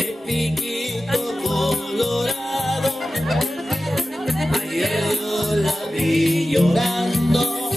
de piquito colorado. Ayer yo la vi llorando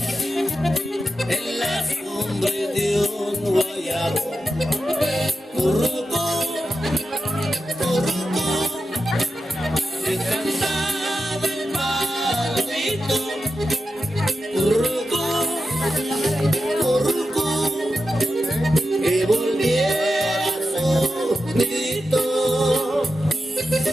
en las cumbres de un guayabo.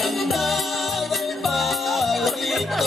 Cantaba el palomito,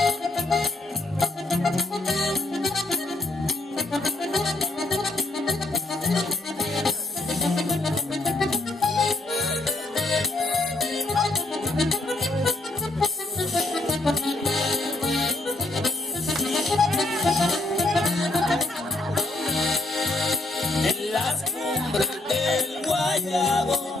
cumbres del Guayabo,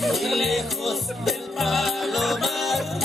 muy lejos del palomar.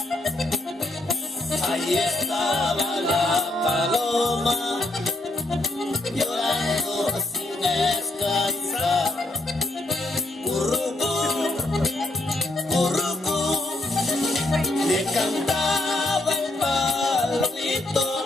Ahí estaba la paloma, llorando sin descansar. Currucú, currucú, le cantaba el palomito.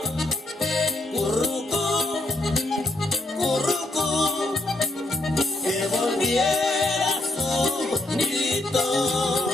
dor.